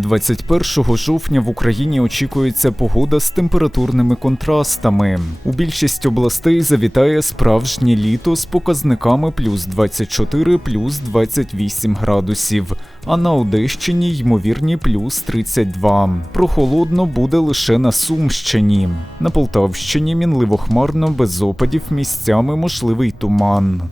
21 жовтня в Україні очікується погода з температурними контрастами. У більшість областей завітає справжнє літо з показниками плюс 24, плюс 28 градусів, а на Одещині ймовірні плюс 32. Прохолодно буде лише на Сумщині. На Полтавщині мінливо хмарно, без опадів, місцями можливий туман.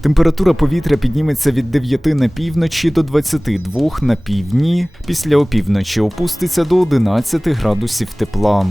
Температура повітря підніметься від 9 на півночі до 22 на півдні. Після опівночі опуститься до 11 градусів тепла.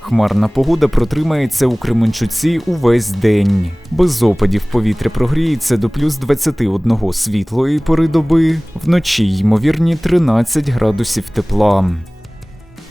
Хмарна погода протримається у Кременчуці увесь день. Без опадів повітря прогріється до плюс 21 світлої пори доби, вночі ймовірні 13 градусів тепла.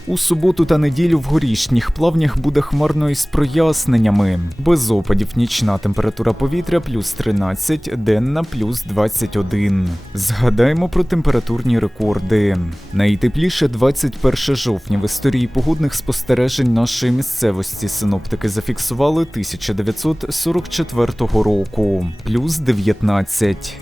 У суботу та неділю в горішніх плавнях буде хмарно із проясненнями. Без опадів нічна температура повітря плюс 13, денна плюс 21. Згадаймо про температурні рекорди. Найтепліше 21 жовтня в історії погодних спостережень нашої місцевості синоптики зафіксували 1944 року, плюс 19.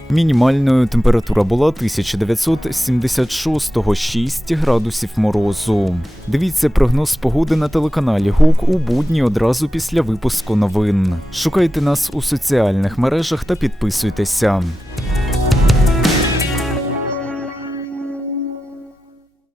Мінімальною температура була 1976 6 градусів морозу. Дивіться прогноз погоди на телеканалі Гук у будні одразу після випуску новин. Шукайте нас у соціальних мережах та підписуйтеся.